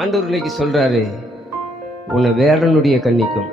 ஆண்டவர்களுக்கு சொல்கிறாரு சொல்றாரு உன்னை வேடனுடைய கண்ணிக்கும்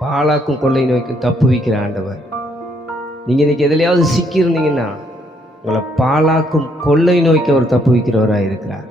பாலாக்கும் கொள்ளை நோய்க்கும் தப்பு வைக்கிற ஆண்டவர். நீங்கள் இன்றைக்கி எதுலையாவது சிக்கியிருந்தீங்கன்னா உங்களை பாலாக்கும் கொள்ளை நோய்க்கு அவர் தப்பு வைக்கிறவராக இருக்கிறார்.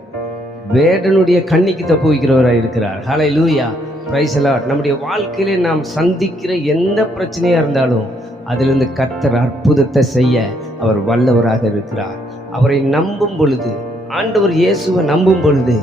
வேடனுடைய கண்ணிக்கு தப்பு வைக்கிறவராக இருக்கிறார். ஹலை லூயா பிரைசலாட் நம்முடைய வாழ்க்கையிலே நாம் சந்திக்கிற எந்த பிரச்சனையாக இருந்தாலும் அதிலிருந்து கத்தர் அற்புதத்தை செய்ய அவர் வல்லவராக இருக்கிறார். அவரை நம்பும் பொழுது ஆண்டவர் இயேசுவை நம்பும் பொழுது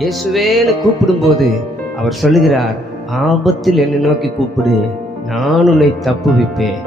இயேசுவேன்னு கூப்பிடும்போது அவர் சொல்லுகிறார் ஆபத்தில் என்னை நோக்கி கூப்பிடு. நான் உன்னை தப்புவிப்பேன்.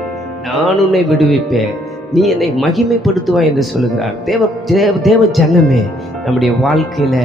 நான் உன்னை விடுவிப்பேன். நீ என்னை மகிமைப்படுத்துவாய் என்று சொல்லுகிறார். தேவ தேவ தேவ ஜனமே நம்முடைய வாழ்க்கையில்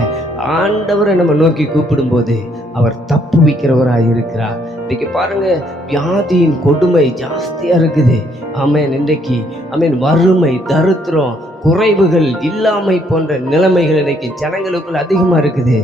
ஆண்டவரை நம்ம நோக்கி கூப்பிடும்போது அவர் தப்பு வைக்கிறவராக இருக்கிறார். இன்றைக்கி பாருங்க வியாதியின் கொடுமை ஜாஸ்தியாக இருக்குது. ஆமேன் இன்றைக்கு ஆமீன் வறுமை தருத்திரம் குறைவுகள் இல்லாமை போன்ற நிலைமைகள் இன்றைக்கி ஜனங்களுக்குள்ள அதிகமாக இருக்குது.